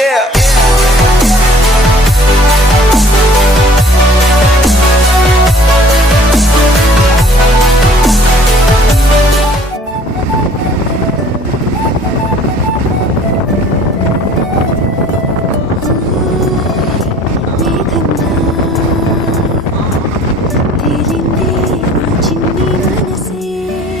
Yeah.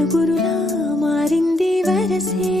నలుగురులా మారింది వరసే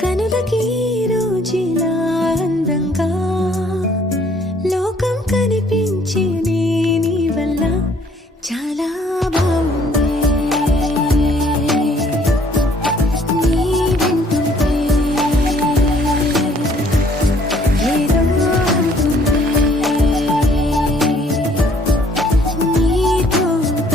కనులకి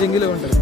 జంగిలే ఉంటుంది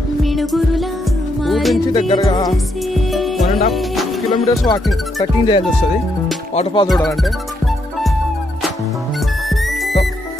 ఊరు నుంచి దగ్గరగా one and half kilometres walking trekking చేయాల్సి వస్తుంది. వాటర్ ఫాల్ చూడాలంటే.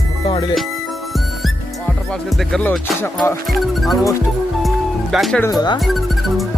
మొత్తం అడివే వాటర్ ఫాల్స్ దగ్గరలో వచ్చేసాం. ఆల్మోస్ట్ బ్యాక్ సైడ్ ఉంది కదా?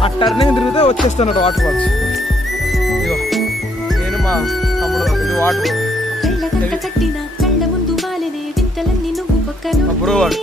ఆ టర్నింగ్ తిరిగితే వచ్చేస్తున్నాడు వాటర్ ఫాల్స్ నేను మా తమ్ముడు ఇది వాటర్ మా బ్రో వాడు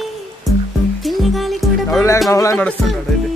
నడుస్తుంటాడు అయితే.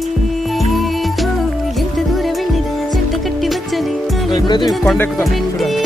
ఇప్పుడైతే కొండ ఎక్కుతాం చూడండి.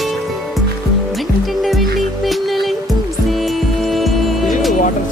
వాటర్?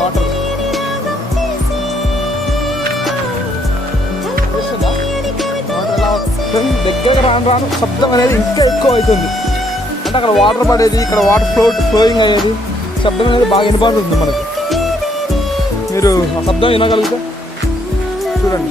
వాటర్? దగ్గర రాను రాను శబ్దం అనేది ఇంకా ఎక్కువ అవుతుంది. అంటే అక్కడ వాటర్ పడేది ఇక్కడ వాటర్ ఫ్లో ఫ్లోయింగ్ అయ్యేది శబ్దం అనేది బాగా వినపడుతుంది మనకి. మీరు ఆ శబ్దం వినగలిగితే చూడండి.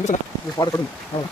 공격선다. 이거 와다 거든. 어.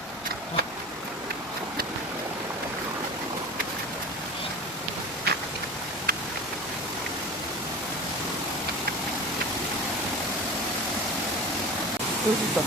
여기 있다.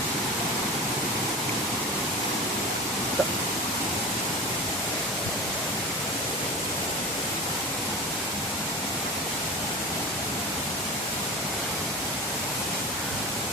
있다.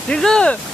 지금!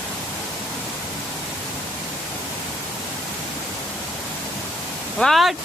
વાટ